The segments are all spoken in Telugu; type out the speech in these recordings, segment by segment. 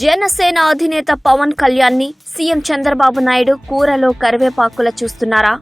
జనసేన అధినేత పవన్ కళ్యాణ్ని సీఎం చంద్రబాబు నాయుడు కూరలో కరివేపాకుల చూస్తున్నారా?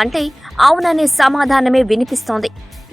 అంటే అవుననే సమాధానమే వినిపిస్తోంది.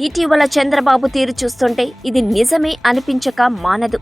ఇటీవల చంద్రబాబు తీరు చూస్తుంటే ఇది నిజమే అనిపించక మానదు.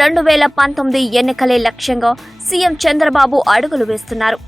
రెండు వేల పంతొమ్మిది ఎన్నికలే లక్ష్యంగా సీఎం చంద్రబాబు అడుగులు వేస్తున్నారు.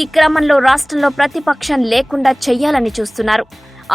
ఈ క్రమంలో రాష్ట్రంలో ప్రతిపక్షం లేకుండా చెయ్యాలని చూస్తున్నారు.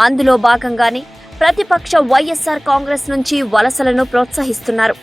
అందులో భాగంగానే ప్రతిపక్ష వైఎస్ఆర్ కాంగ్రెస్ నుంచి వలసలను ప్రోత్సహిస్తున్నారు.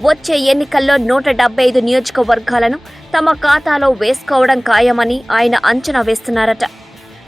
వచ్చే ఎన్నికల్లో నూట డెబ్బై ఐదు నియోజకవర్గాలను తమ ఖాతాలో వేసుకోవడం ఖాయమని ఆయన అంచనా వేస్తున్నారట.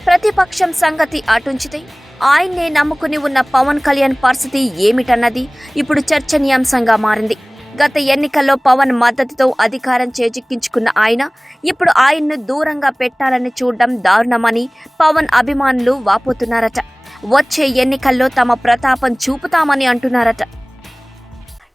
ప్రతిపక్షం సంగతి అటుంచితే ఆయన్నే నమ్ముకుని ఉన్న పవన్ కళ్యాణ్ పరిస్థితి ఏమిటన్నది ఇప్పుడు చర్చనీయాంశంగా మారింది. గత ఎన్నికల్లో పవన్ మద్దతుతో అధికారం చేజిక్కించుకున్న ఆయన ఇప్పుడు ఆయన్ను దూరంగా పెట్టాలని చూడడం దారుణమని పవన్ అభిమానులు వాపోతున్నారట. వచ్చే ఎన్నికల్లో తమ ప్రతాపం చూపుతామని అంటున్నారట.